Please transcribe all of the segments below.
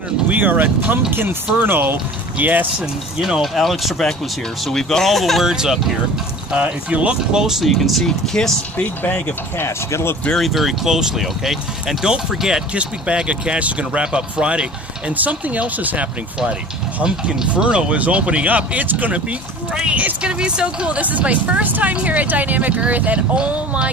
We are at Pumpkinferno, yes, and you know Alex Trebek was here, so we've got all the words up here. Uh, if you look closely, you can see Kiss Big Bag of Cash. You got to look very, very closely, okay? And don't forget, Kiss Big Bag of Cash is going to wrap up Friday, and something else is happening Friday. Pumpkinferno is opening up. It's going to be great. It's going to be so cool. This is my first time here at Dynamic Earth, and oh my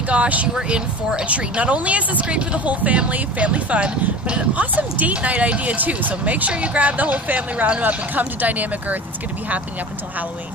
gosh, you are in for a treat. Not only is this great for the whole family, family fun, but an awesome date night idea too. So make sure you grab the whole family, round them up, and come to Dynamic Earth. It's going to be happening up until Halloween.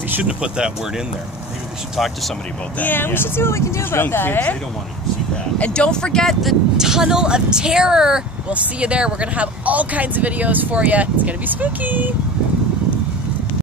We shouldn't have put that word in there. Maybe we should talk to somebody about that. Yeah, we should see what we can do These about young that. Kids, eh? they don't want to see that. And don't forget the Tunnel of Terror. We'll see you there. We're going to have all kinds of videos for you. It's going to be spooky.